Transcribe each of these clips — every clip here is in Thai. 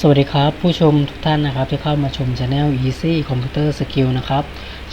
สวัสดีครับ ผู้ชมทุกท่านนะครับที่เข้ามาชม Channel Easy Computer Skill นะครับ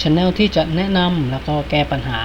Channel ที่จะแนะนำแล้วก็แก้ปัญหา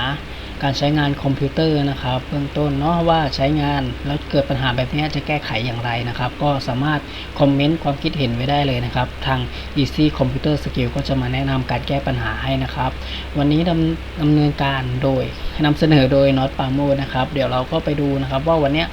การใช้งานคอมพิวเตอร์นะครับ เบื้องต้นเนาะว่าใช้งานแล้วเกิดปัญหาแบบนี้จะแก้ไขอย่างไรนะครับ ก็สามารถคอมเมนต์ความคิดเห็นไว้ได้เลยนะครับ ทาง Easy Computer Skill ก็จะมาแนะนำการแก้ปัญหาให้นะครับ วันนี้ดำดำเนินการโดยนำเสนอโดยน็อตปาโมนะครับ เดี๋ยวเราก็ไปดูนะครับ ว่าวันนี้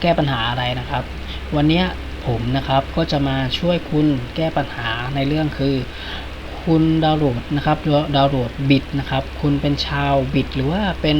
แก้ปัญหาอะไรนะครับ วันนี้ ผมนะครับ ก็จะมาช่วยคุณแก้ปัญหาในเรื่องคือ คุณดาวน์โหลดนะครับดาวน์โหลดบิตนะครับ คุณเป็นชาวบิตหรือว่าเป็น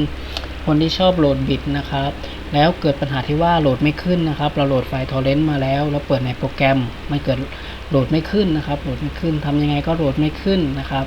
คนที่ชอบโหลดบิตนะครับ แล้วเกิดปัญหาที่ว่าโหลดไม่ขึ้นนะครับ เราโหลดไฟล์ทอร์เรนต์มาแล้ว แล้วเปิดในโปรแกรมมันเกิดโหลดไม่ขึ้นนะครับ โหลดไม่ขึ้นทำยังไงก็โหลดไม่ขึ้นนะครับ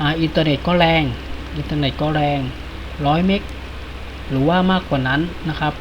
อ่าอินเทอร์เน็ตก็แรง อินเทอร์เน็ตก็แรงร้อยเมกหรือว่ามากกว่านั้นนะครับ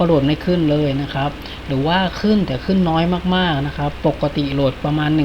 ก็โหลดไม่ขึ้นเลยนะครับ หรือว่าขึ้นแต่ขึ้นน้อยมากๆนะครับ ปกติโหลดประมาณ1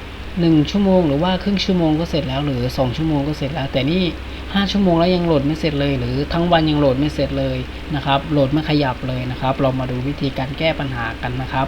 1ชั่วโมง หรือว่าครึ่งชั่วโมงก็เสร็จแล้วหรือ 2 ชั่วโมงก็เสร็จแล้ว แต่นี่ 5 ชั่วโมงแล้วยังโหลดไม่เสร็จเลย หรือทั้งวันยังโหลดไม่เสร็จเลยนะครับ โหลดไม่ขยับเลยนะครับ เรามาดูวิธีการแก้ปัญหากันนะครับ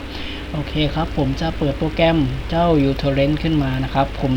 โอเคครับ ผมจะเปิดโปรแกรมเจ้า uTorrent ขึ้นมานะครับ ผม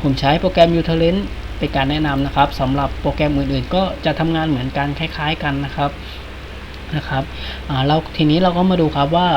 ผมใช้โปรแกรม uTorrent เป็นการแนะนำนะครับสำหรับโปรแกรมอื่นๆ ก็จะทำงานเหมือนกันคล้าย ๆ กันนะครับ นะครับอ่าเราทีนี้เราก็มาดูครับว่า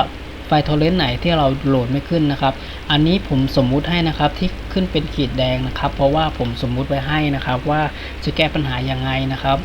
ไฟล์ทอร์เรนต์ไหนที่เราโหลดไม่ขึ้นนะครับ อันนี้ผมสมมุติให้นะครับที่ขึ้นเป็นขีดแดงนะครับ เพราะว่าผมสมมุติไว้ให้นะครับ ว่าจะแก้ปัญหายังไงนะครับ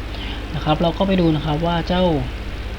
นะครับ เราก็ไปดูนะครับว่าเจ้า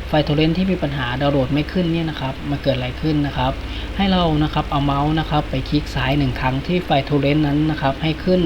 ไฟล์ทอร์เรนต์ที่มีปัญหาดาวน์โหลดไม่ขึ้นเนี่ยนะครับมันเกิดอะไรขึ้นนะครับ ให้เรานะครับเอาเมาส์นะครับ ไปคลิกซ้ายหนึ่งครั้งที่ไฟล์ทอร์เรนต์นั้นนะครับ ให้ขึ้น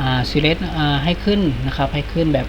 อ่า select อ่าให้ขึ้นนะครับ ให้ขึ้นแบบ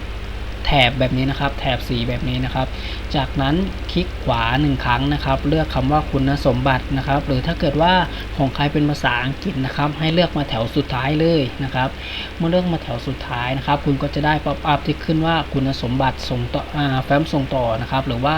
แถบแบบนี้นะครับ แถบสีแบบนี้นะครับ จากนั้นคลิกขวา 1 ครั้งนะครับ เลือกคำว่าคุณสมบัตินะครับ หรือถ้าเกิดว่าของใครเป็นภาษาอังกฤษนะครับ ให้เลือกมาแถวสุดท้ายเลยนะครับ เมื่อเลือกมาแถวสุดท้ายนะครับ คุณก็จะได้ป๊อปอัพที่ขึ้นว่าคุณสมบัติส่งต่อแฟ้มส่งต่อนะครับ หรือว่า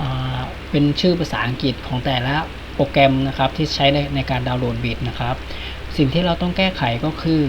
อ่าเป็นชื่อภาษาอังกฤษของแต่ละโปรแกรมนะครับที่ใช้ในในการดาวน์โหลดบิตนะครับ สิ่งที่เราต้องแก้ไขก็คือ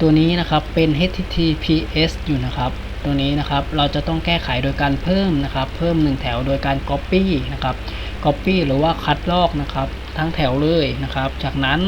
ตัวนี้นะครับเป็น https อยู่นะครับ ตัวนี้นะครับเราจะต้องแก้ไขโดยการเพิ่มนะครับ เพิ่ม 1 แถวโดยการ copy นะครับ copy หรือว่าคัดลอกนะครับ ทั้งแถวเลยนะครับ จากนั้น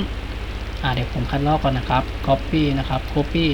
เดี๋ยวผมคัดลอกก่อนนะครับ copy นะครับ copy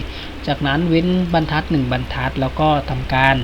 จากนั้นเว้นบรรทัด 1 บรรทัด แล้วก็ทำการ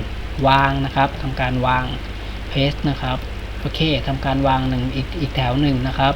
วางนะครับทำการวาง paste นะครับโอเคทำการวางหนึ่งอีกอีกแถวหนึ่งนะครับ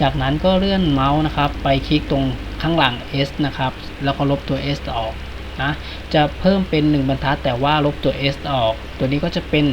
จากนั้นก็เลื่อนเมาส์นะครับ ไปคลิกตรงข้างหลัง S นะครับ แล้วก็ลบตัว S ออก นะจะเพิ่มเป็น 1 บรรทัด แต่ว่าลบตัว S ออก ตัวนี้ก็จะเป็น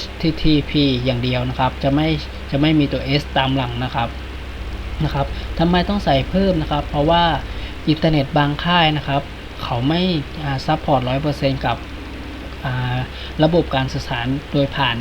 HTTP อย่างเดียวนะครับ จะไม่จะไม่มีตัว S ตามหลังนะครับนะครับทำไมต้องใส่เพิ่มนะครับ เพราะว่าอินเทอร์เน็ตบางค่ายนะครับ เขาไม่ซัพพอร์ต100%กับระบบการสื่อสารโดยผ่าน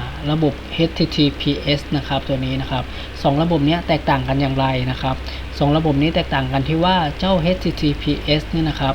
าระบบ HTTPS นะครับตัวนี้นะครับสองระบบนี้แตกต่างกันอย่างไรนะครับสองระบบนี้แตกต่างกันที่ว่าเจ้า HTTPS เนี่ยนะครับ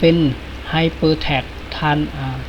เป็น Hypertext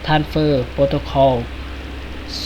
Transfer Protocol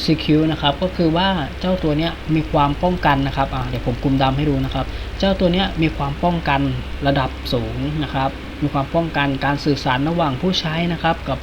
Secure นะครับ ก็คือว่าเจ้าตัวเนี้ยมีความป้องกันนะครับเดี๋ยวผมกลุ่มดำให้ดูนะครับ เจ้าตัวเนี้ยมีความป้องกันระดับสูงนะครับ มีความป้องกันการสื่อสารระหว่างผู้ใช้นะครับกับ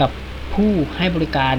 กับผู้ให้บริการ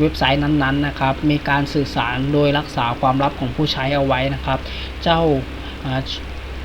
เว็บไซต์นั้นๆนะครับ มีการสื่อสารโดยรักษาความลับของผู้ใช้เอาไว้นะครับ เจ้า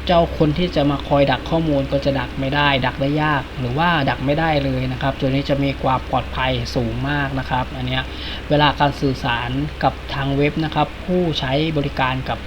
เจ้าคนที่จะมาคอยดักข้อมูลก็จะดักไม่ได้ ดักได้ยากหรือว่าดักไม่ได้เลยนะครับ ตัวนี้จะมีความปลอดภัยสูงมากนะครับ อันเนี้ยเวลาการสื่อสารกับทางเว็บนะครับ ผู้ใช้บริการกับ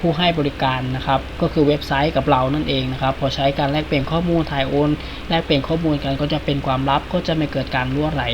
ผู้ให้บริการนะครับ ก็คือเว็บไซต์กับเรานั่นเองนะครับ พอใช้การแลกเปลี่ยนข้อมูลถ่ายโอน แลกเปลี่ยนข้อมูลกันก็จะเป็นความลับก็จะไม่เกิดการรั่วไหล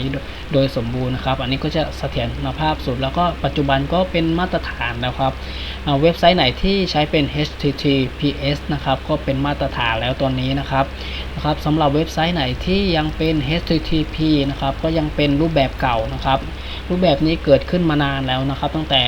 โดยสมบูรณ์นะครับ อันนี้ก็จะเสถียรภาพสุด แล้วก็ปัจจุบันก็เป็นมาตรฐานแล้วครับอ่าเว็บไซต์ไหนที่ใช้เป็น HTTPS นะครับก็เป็นมาตรฐานแล้วตอนนี้นะครับนะครับสำหรับเว็บไซต์ไหนที่ยังเป็น HTTP นะครับก็ยังเป็นรูปแบบเก่านะครับ รูปแบบนี้เกิดขึ้นมานานแล้วนะครับ ตั้งแต่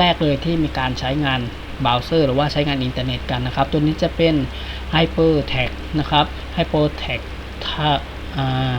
แรก ๆ เลยที่มีการใช้งาน เบราว์เซอร์หรือว่าใช้งานอินเทอร์เน็ตกันนะครับ ตัวนี้จะเป็น Hypertext นะครับ Hypertext ถ้าอ่า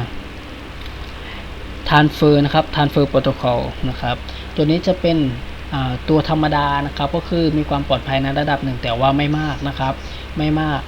transfer นะครับ transfer protocol นะครับ ตัวนี้จะเป็นตัวธรรมดานะครับ ก็คือมีความปลอดภัยในระดับหนึ่งแต่ว่าไม่มากนะครับ ไม่มาก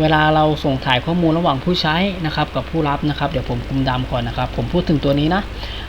เวลาเราส่งถ่ายข้อมูลระหว่างผู้ใช้นะครับ กับผู้รับนะครับ เดี๋ยวผมคุมดำก่อนนะครับ ผมพูดถึงตัวนี้นะ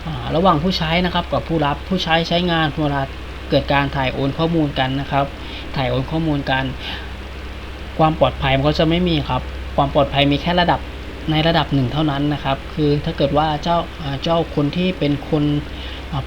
อ่าระหว่างผู้ใช้นะครับ กับผู้รับผู้ใช้ใช้งานเวลา เกิดการถ่ายโอนข้อมูลกันนะครับ ถ่ายโอนข้อมูลกัน ความปลอดภัยมันก็จะไม่มีครับ ความปลอดภัยมีแค่ระดับในระดับหนึ่งเท่านั้นนะครับ คือถ้าเกิดว่าเจ้าเจ้าคนที่เป็นคน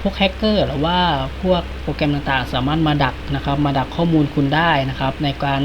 พวกแฮกเกอร์หรือว่าพวกโปรแกรมต่างๆ สามารถมาดักนะครับ มาดักข้อมูลคุณได้นะครับ ในการ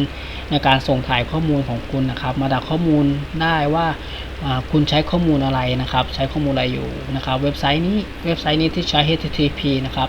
ในการส่งถ่ายข้อมูลของคุณนะครับ มาดักข้อมูลได้ว่าคุณใช้ข้อมูลอะไรนะครับ ใช้ข้อมูลอะไรอยู่นะครับ เว็บไซต์นี้เว็บไซต์นี้ที่ใช้ HTTP นะครับ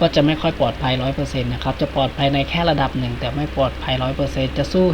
ก็จะไม่ค่อยปลอดภัย 100%นะครับ จะปลอดภัยในแค่ระดับหนึ่ง แต่ไม่ปลอดภัย 100%จะสู้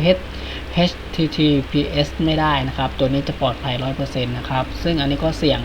HTTPS ไม่ได้นะครับ ตัวนี้จะปลอดภัย 100%นะครับ ซึ่งอันนี้ก็เสี่ยง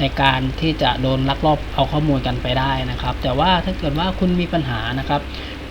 ในการที่จะโดนลักลอบเอาข้อมูลกันไปได้นะครับ แต่ว่าถ้าเกิดว่าคุณมีปัญหานะครับ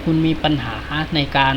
คุณมีปัญหาในการ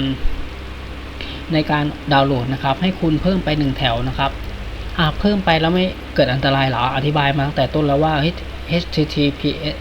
ในการดาวน์โหลดนะครับ ให้คุณเพิ่มไป 1 แถวนะครับอาเพิ่มไปแล้วไม่เกิดอันตรายหรอ อธิบายมาตั้งแต่ต้นแล้วว่า HTTPS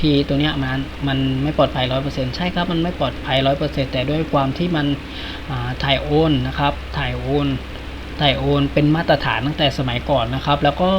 P ตัวเนี้ยมันมันไม่ปลอดภัย 100%ใช่ครับ มันไม่ปลอดภัย 100%แต่ด้วยความที่มันถ่ายโอนนะครับถ่ายโอนถ่ายโอนเป็นมาตรฐานตั้งแต่สมัยก่อนนะครับ แล้วก็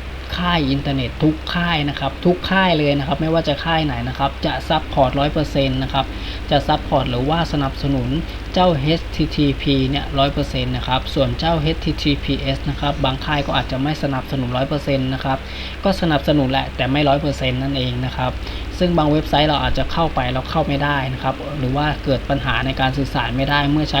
ค่ายอินเทอร์เน็ตทุกค่ายนะครับทุกค่ายเลยนะครับไม่ว่าจะค่ายไหนนะครับจะซับพอร์ต100%นต์นะครับจะซับพอร์ตหรือว่าสนับสนุนเจ้า HTTP เนี่ย100%นต์นะครับส่วนเจ้า HTTPS นะครับบางค่ายก็อาจจะไม่สนับสนุน100%นต์นะครับก็สนับสนุนแหละแต่ไม่100%นั่นเองนะครับ ซึ่งบางเว็บไซต์เราอาจจะเข้าไปเราเข้าไม่ได้นะครับ หรือว่าเกิดปัญหาในการสื่อสารไม่ได้เมื่อใช้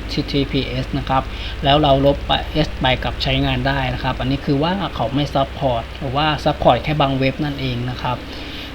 HTTPS นะครับ แล้วเราลบไป S ไปกับใช้งานได้นะครับ อันนี้คือว่าเขาไม่ซัพพอร์ตหรือว่าซัพพอร์ตแค่บางเว็บนั่นเองนะครับ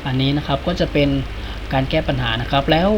อันนี้นะครับก็จะเป็นการแก้ปัญหานะครับ แล้ว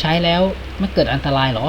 ใช้แล้วไม่เกิดอันตรายหรอ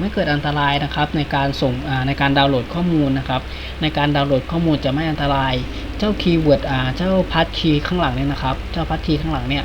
ไม่เกิดอันตรายนะครับในการส่งในการดาวน์โหลดข้อมูลนะครับ ในการดาวน์โหลดข้อมูลจะไม่อันตราย เจ้าคีย์เวิร์ดเจ้าพาสคีย์ข้างหลังเนี่ยนะครับ เจ้าพาสคีย์ข้างหลังเนี่ย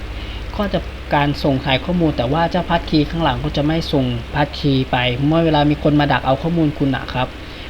ก็จะการส่งถ่ายข้อมูล แต่ว่าเจ้าพาสคีย์ข้างหลังก็จะไม่ส่งพาสคีย์ไป เมื่อเวลามีคนมาดักเอาข้อมูลคุณนะครับ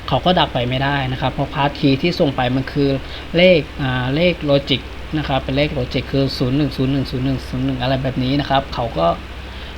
เขาก็ดักไปไม่ได้นะครับ เพราะพาสคีย์ที่ส่งไปมันคือเลขอ่าเลขโลจิกนะครับเป็นเลขโลจิกคือ 0 1 0 1 0 1 0 1 อะไรแบบนี้นะครับ เขาก็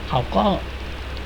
เขาก็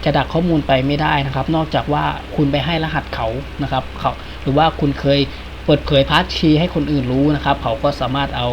จะดักข้อมูลไปไม่ได้นะครับ นอกจากว่าคุณไปให้รหัสเขานะครับเขาหรือว่าคุณเคยเปิดเผยพาสคีย์ให้คนอื่นรู้นะครับ เขาก็สามารถเอา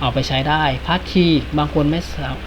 เอาไปใช้ได้พาสคีย์บางคนไม่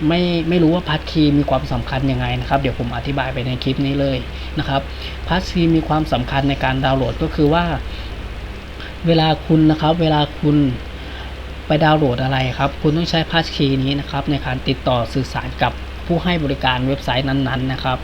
ไม่ไม่รู้ว่าพาสคีย์มีความสำคัญยังไงนะครับ เดี๋ยวผมอธิบายไปในคลิปนี้เลยนะครับพาสคีย์มีความสำคัญในการดาวน์โหลดก็คือว่า เวลาคุณนะครับ เวลาคุณไปดาวน์โหลดอะไรครับ คุณต้องใช้พาสคีย์นี้นะครับในการติดต่อสื่อสารกับ ผู้ให้บริการเว็บไซต์นั้นๆนะครับ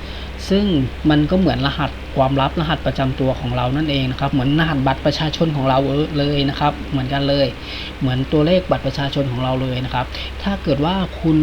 ซึ่งมันก็เหมือนรหัสความลับรหัสประจำตัวของเรานั่นเองนะครับ เหมือนรหัสบัตรประชาชนของเราเลยนะครับ เหมือนกันเลย เหมือนตัวเลขบัตรประชาชนของเราเลยนะครับ ถ้าเกิดว่าคุณ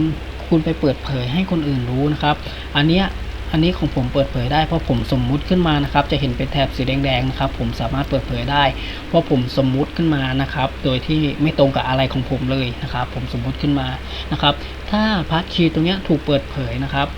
คุณไปเปิดเผยให้คนอื่นรู้นะครับ อันเนี้ย อันนี้ของผมเปิดเผยได้เพราะผมสมมุติขึ้นมานะครับ จะเห็นเป็นแถบสีแดงๆนะครับผมสามารถเปิดเผยได้ เพราะผมสมมุติขึ้นมานะครับ โดยที่ไม่ตรงกับอะไรของผมเลยนะครับ ผมสมมุติขึ้นมานะครับ ถ้าพาสคีย์ตรงนี้ถูกเปิดเผยนะครับ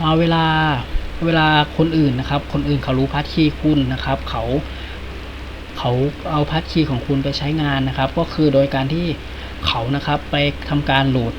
เอาเวลาเวลาคนอื่นนะครับ คนอื่นเขารู้พาสคีย์คุณนะครับ เขาเขาเอาพาสคีย์ของคุณไปใช้งานนะครับ ก็คือโดยการที่เขานะครับไปทำการโหลด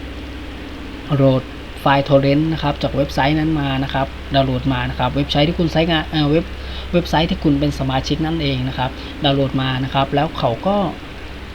โหลด ไฟล์ torrent นะครับจากเว็บไซต์นั้นมานะครับดาวน์โหลดมานะครับเว็บไซต์ที่คุณใช้งานเอ่อเว็บเว็บไซต์ที่คุณเป็นสมาชิกนั่นเองนะครับดาวน์โหลดมานะครับ แล้วเขาก็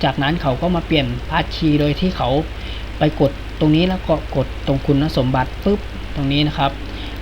จากนั้นเขาก็มาเปลี่ยนพาสคีย์โดยที่เขาไปกดตรงนี้แล้วก็กดตรงคุณสมบัติปุ๊บตรงนี้นะครับ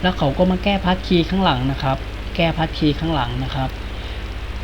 แล้วเขาก็มาแก้พาสคีย์ข้างหลังนะครับ แก้พาสคีย์ข้างหลังนะครับ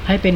ให้เป็น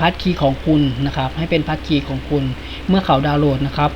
พาสคีย์ของคุณนะครับ ให้เป็นพาสคีย์ของคุณ เมื่อเขาดาวน์โหลดนะครับ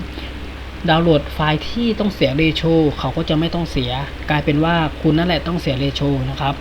ดาวน์โหลดไฟล์ที่ต้องเสียเรโชเขาก็จะไม่ต้องเสีย กลายเป็นว่าคุณนั่นแหละต้องเสียเรโชนะครับ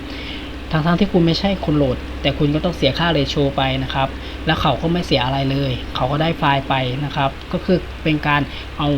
ทางทั้งที่คุณไม่ใช่คนโหลด แต่คุณก็ต้องเสียค่าเรโชไปนะครับ แล้วเขาก็ไม่เสียอะไรเลย เขาก็ได้ไฟล์ไปนะครับ ก็คือเป็นการเอา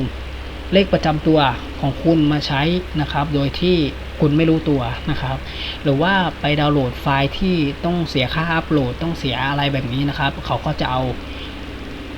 เลขประจำตัวของคุณมาใช้นะครับ โดยที่คุณไม่รู้ตัวนะครับ หรือว่าไปดาวน์โหลดไฟล์ที่ต้องเสียค่าอัปโหลด ต้องเสียอะไรแบบนี้นะครับ เขาก็จะเอา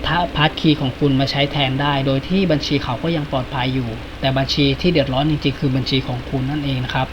ถ้าพาสคีย์ของคุณมาใช้แทนได้ โดยที่บัญชีเขาก็ยังปลอดภัยอยู่ แต่บัญชีที่เดือดร้อนจริงๆคือบัญชีของคุณนั่นเองนะครับ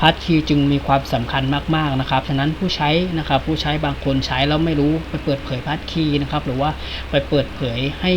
พาสคีย์จึงมีความสำคัญมากๆนะครับฉะนั้นผู้ใช้นะครับผู้ใช้บางคนใช้แล้วไม่รู้ไปเปิดเผยพาสคีย์นะครับหรือว่าไปเปิดเผยให้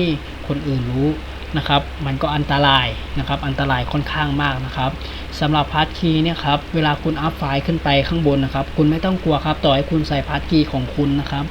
คนอื่นรู้นะครับมันก็อันตรายนะครับอันตรายค่อนข้างมากนะครับสำหรับพาสคีย์เนี่ยครับเวลาคุณอัพไฟล์ขึ้นไปข้างบนนะครับคุณไม่ต้องกลัวครับต่อให้คุณใส่พาสคีย์ของคุณนะครับ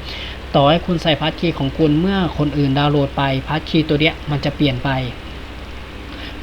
ต่อให้คุณใส่พาสคีย์ของคุณเมื่อคนอื่นดาวน์โหลดไปพาสคีย์ตัวเนี้ยมันจะเปลี่ยนไป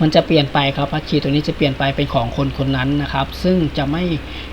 มันจะเปลี่ยนไปครับพัดคีย์ตัวนี้จะเปลี่ยนไปเป็นของคนคนนั้นนะครับ ซึ่งจะไม่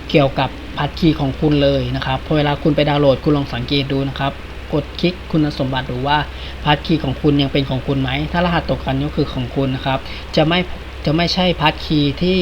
เกี่ยวกับพัดคีย์ของคุณเลยนะครับพอเวลาคุณไปดาวน์โหลดคุณลองสังเกตดูนะครับกดคลิกคุณสมบัติดูว่าพัดคีย์ของคุณยังเป็นของคุณไหม ถ้ารหัสตกกันก็คือของคุณนะครับ จะไม่จะไม่ใช่พัดคีย์ที่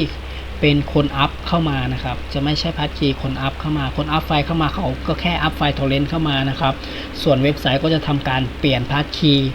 เป็นคนอัพเข้ามานะครับ จะไม่ใช่พัดคีย์คนอัพเข้ามา คนอัพไฟเข้ามาเขาก็แค่อัพไฟล์ทอร์เรนต์เข้ามานะครับ ส่วนเว็บไซต์ก็จะทำการเปลี่ยนพาสคีย์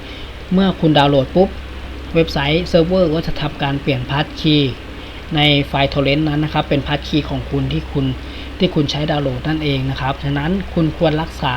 เมื่อคุณดาวน์โหลดปุ๊บ เว็บไซต์เซิร์ฟเวอร์ก็จะทำการเปลี่ยนพาสคีย์ในไฟล์โทเรนต์นั้นนะครับ เป็นพาสคีย์ของคุณที่คุณที่คุณใช้ดาวน์โหลดนั่นเองนะครับ ฉะนั้นคุณควรรักษา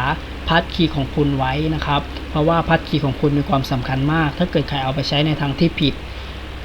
พาสคีย์ของคุณไว้นะครับ เพราะว่าพาสคีย์ของคุณมีความสำคัญมาก ถ้าเกิดใครเอาไปใช้ในทางที่ผิด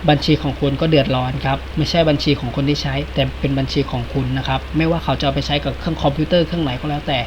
บัญชีของคุณก็เดือดร้อนครับไม่ใช่บัญชีของคนที่ใช้ แต่เป็นบัญชีของคุณนะครับ ไม่ว่าเขาจะเอาไปใช้กับเครื่องคอมพิวเตอร์เครื่องไหนก็แล้วแต่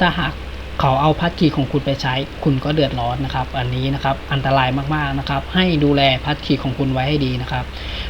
ถ้าหากเขาเอาพาสคีย์ของคุณไปใช้ คุณก็เดือดร้อนนะครับ อันนี้นะครับอันตรายมากๆนะครับ ให้ดูแลพาสคีย์ของคุณไว้ให้ดีนะครับ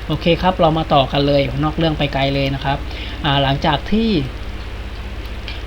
โอเคครับ เรามาต่อกันเลยนอกเรื่องไปไกลเลยนะครับหลังจากที่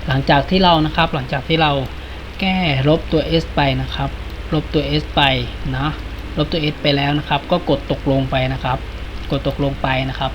หลังจากที่เรานะครับ หลังจากที่เราแก้ลบตัว s ไปนะครับ ลบตัว s ไปนะ ลบตัว s ไปแล้วนะครับ ก็กดตกลงไปนะครับ กดตกลงไปนะครับ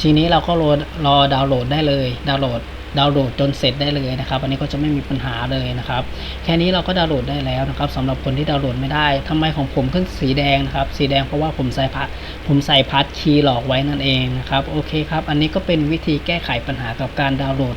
ทีนี้เราก็รอรอดาวน์โหลดได้เลย ดาวน์โหลดดาวน์โหลดจนเสร็จได้เลยนะครับ อันนี้ก็จะไม่มีปัญหาเลยนะครับ แค่นี้เราก็ดาวน์โหลดได้แล้วนะครับสำหรับคนที่ดาวน์โหลดไม่ได้ทำไมของผมขึ้นสีแดงนะครับ สีแดงเพราะว่าผมใส่พัดผมใส่พัดคีย์หลอกไว้นั่นเองนะครับ โอเคครับ อันนี้ก็เป็นวิธีแก้ไขปัญหากับการดาวน์โหลด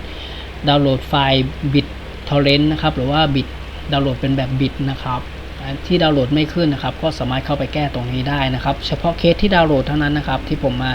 ดาวน์โหลดไฟล์บิตทอร์เรนต์นะครับ หรือว่าบิตดาวน์โหลดเป็นแบบบิตนะครับ ที่ดาวน์โหลดไม่ขึ้นนะครับ ก็สามารถเข้าไปแก้ตรงนี้ได้นะครับ เฉพาะเคสที่ดาวน์โหลดเท่านั้นนะครับ ที่ผมมา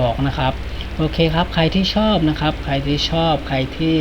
บอกนะครับโอเคครับใครที่ชอบนะครับ ใครที่ชอบใครที่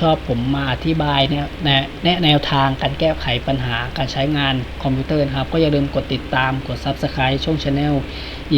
ชอบผมมาอธิบายเนี่ยแนะแนวทางการแก้ไขปัญหาการใช้งานคอมพิวเตอร์นะครับ ก็อย่าลืมกดติดตามกด Subscribe ช่อง Channel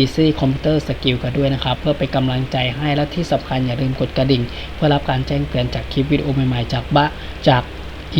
Easy Computer Skill กันด้วยนะครับ เพื่อเป็นกำลังใจให้และที่สำคัญอย่าลืมกดกระดิ่ง เพื่อรับการแจ้งเตือนจากคลิปวิดีโอใหม่ๆจากบะจาก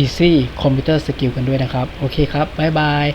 Easy Computer Skill กันด้วยนะครับ โอเคครับบ๊ายบาย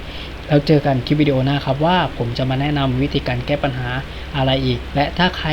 แล้วเจอกันคลิปวิดีโอหน้าครับว่าผมจะมาแนะนำวิธีการแก้ปัญหาอะไรอีก และถ้าใคร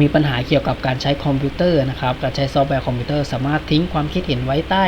มีปัญหาเกี่ยวกับการใช้คอมพิวเตอร์นะครับการใช้ซอฟต์แวร์คอมพิวเตอร์สามารถทิ้งความคิดเห็นไว้ใต้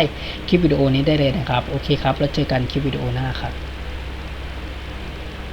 คลิปวิดีโอนี้ได้เลยนะครับ โอเคครับ แล้วเจอกันคลิปวิดีโอหน้าครับ